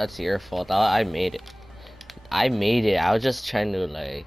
That's your fault. I, I made it. I made it. I was just trying to like.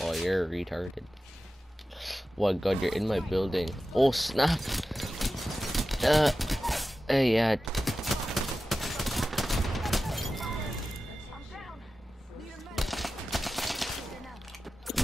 Oh, you're retarded. What god, you're in my building. Oh snap. Uh, uh yeah.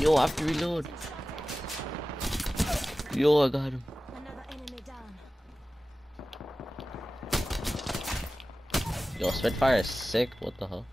Yo, I have to reload. Yo, I got him. Yo, Spitfire is sick. What the hell?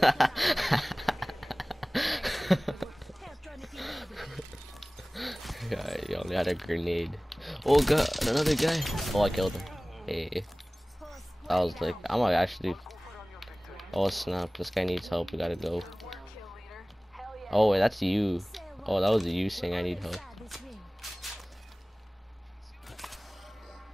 Yeah, he only had a grenade. Oh god, another guy. Oh, I killed him. Hey, I was like, I'm like actually. Oh snap! This guy needs help. We gotta go. Oh wait, that's you. Oh, that was you saying I need help.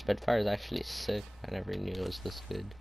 Spitfire is actually sick. I never knew it was this good.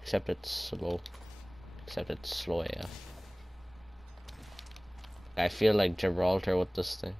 Except it's slow. Except it's slow AF. I feel like Gibraltar with this thing.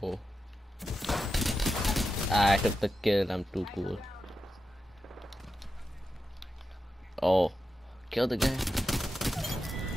Oh. Ah, I took the kill. I'm too cool. Oh, kill the guy.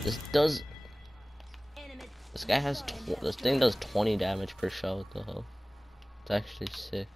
This does. This guy has. This thing does 20 damage per shot. What the hell? It's actually sick.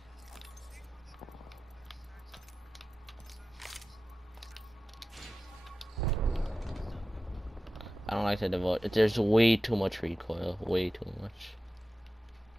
I don't like to devote. There's way too much recoil. Way too much.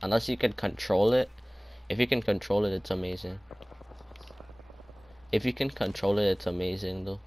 Unless you can control it. If you can control it, it's amazing. If you can control it, it's amazing though.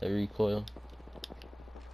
The recoil.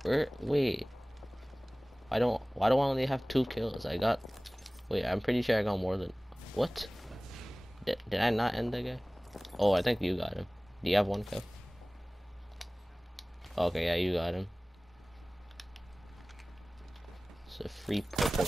Where? Wait. I don't. Why do I only have two kills? I got. Wait, I'm pretty sure I got more than. What? Did, did I not end the guy? Oh, I think you got him. Do you have one kill? Okay, yeah, you got him. It's a free purple.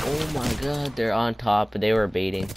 Oh my god, they're on top. They were baiting.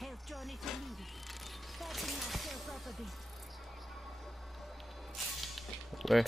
Help drone if you need it. Patching myself up a bit. Where?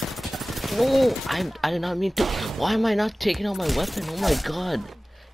No, I I did not mean to. Why am I not taking out my weapon? Oh my god.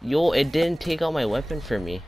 Yo, it didn't take out my weapon for me.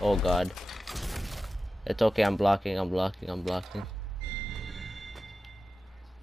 Oh god. It's okay, I'm blocking, I'm blocking, I'm blocking.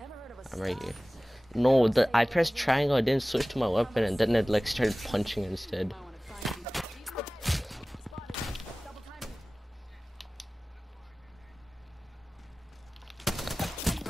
Ever heard of a I'm right here. No, the I pressed triangle, I didn't switch to my weapon, and then it like started punching instead.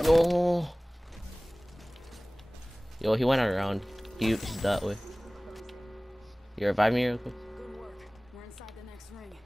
No. Yo, he went around. He was that way. You revive me real quick? Good work. We're inside the next ring.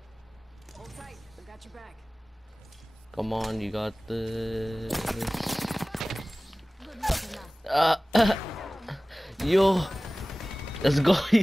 Hold tight. We've got your back. Come on, you got this. Uh, yo, let's go.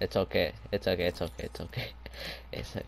It's okay. It's okay. It's okay. It's okay. It's okay.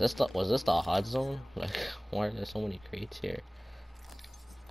This the, was this the hot zone? Like, why are there so many crates here?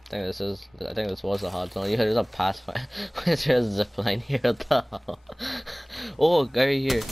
I think this is. I think this was the hot zone. Yeah, there's a pathfinder. there's a zip line here. What? Oh, guy right here.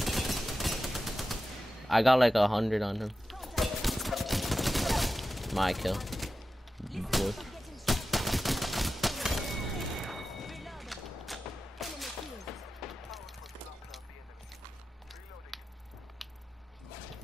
I got like a hundred on him. My kill. Good.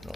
No.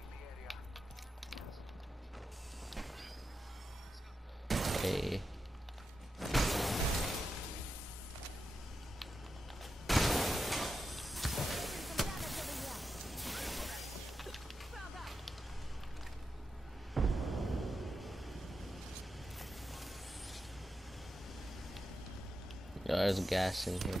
Yo, there's gas in here.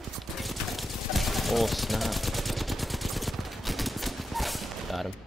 Oh snap. Got him.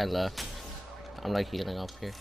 I left. I'm like healing up here.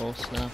Oh snap.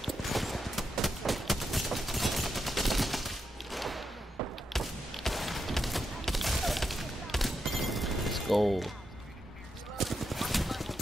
Let's go.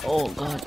Oh god.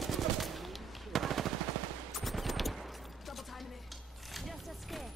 Double timing it. Just a scare.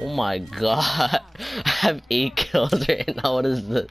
Oh my god. I have eight kills right now. What is this?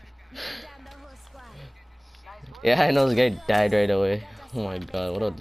Yeah, I know this guy died right away. Oh my god, what a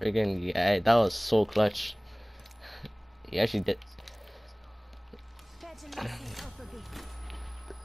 freaking yeah, that was so clutch. He actually did.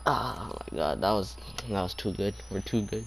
Ah, oh my god, that was that was too good. We're too good.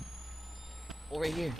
Over here.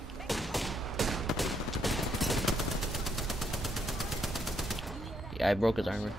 Yeah, I broke his armor.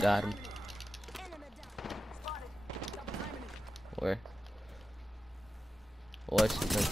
Got him. Where? What's the?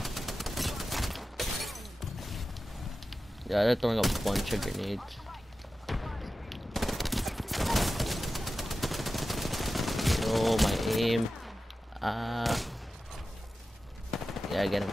Yeah, they're throwing a bunch of grenades. Oh, my aim. Ah. yeah, I get him.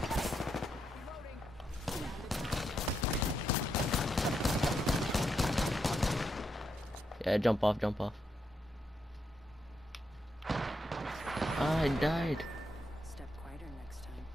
Yeah, jump off, jump off. Ah, I died. Step quieter next time.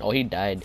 Oh, he died.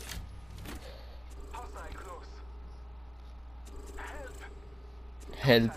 Help.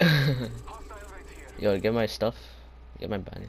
Yo, get my stuff. Get my banner.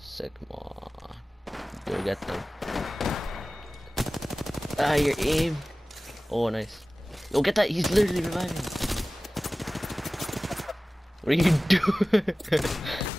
Sigma. Go get them. Ah, your aim. Oh, nice. Yo, get that. He's literally reviving. What are you doing?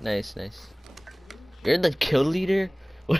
Nice, nice. You're the kill leader?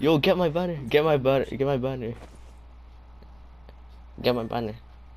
Yo, get my banner. Get my banner. Get my banner. Get my banner.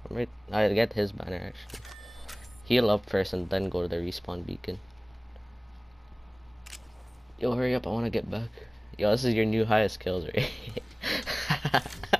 I'm right. I get his banner actually. Heal up first and then go to the respawn beacon. Yo, hurry up! I want to get back. Yo, this is your new highest kills, right?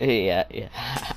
yeah, yeah.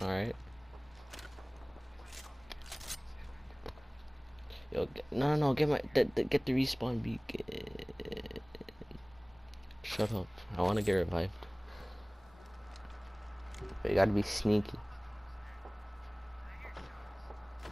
All right. Yo, no, no, no, get my, get the respawn beacon. Shut up. I want to get revived. But you gotta be sneaky.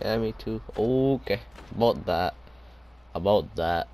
Yeah, me too. Okay. About that. About that.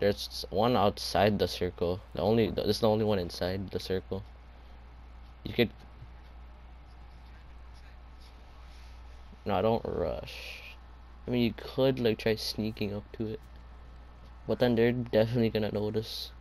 There's one outside the circle. The only, this is the only one inside the circle. You could. No, I don't rush. I mean, you could like try sneaking up to it, but then they're definitely gonna notice.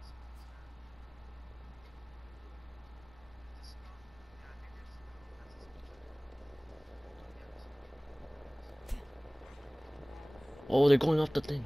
Oh, they're going off the thing.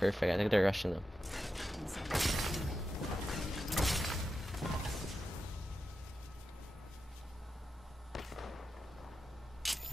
Perfect. I think they're rushing them.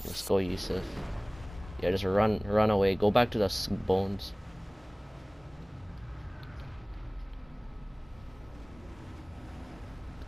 Let's go, Yusuf. Yeah, just run, run away. Go back to the bones.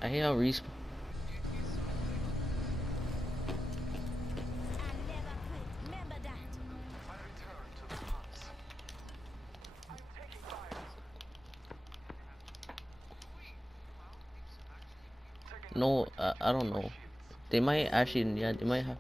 I hate how respawn. I never quit. Remember that. No, uh, I don't know. They might actually, yeah, they might have.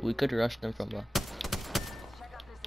We could rush them from the.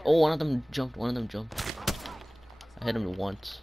Oh, one of them jumped. One of them jumped. I hit him once.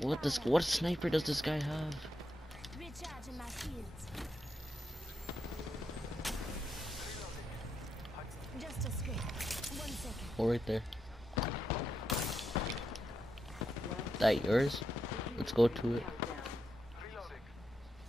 What this? What sniper does this guy have? Oh, right there. That yours? Let's go to it. Reloading.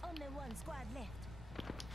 Only one squad left.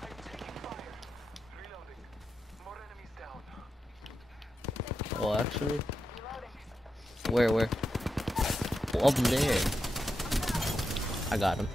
I'm taking fire. Reloading. More enemies down. Oh, actually, where, where? Oh, up there. I got him.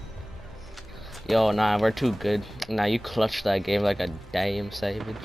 Yo, nah, we're too good. Nah, you clutched that game like a damn savage.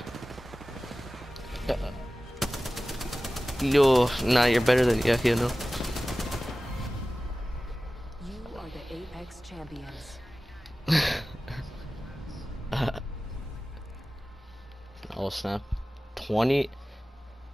Yo, nah, you're better than yeah, you know. Champions. oh snap 20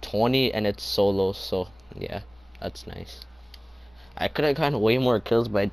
20 and it's solo so yeah that's nice i could have gotten way more kills but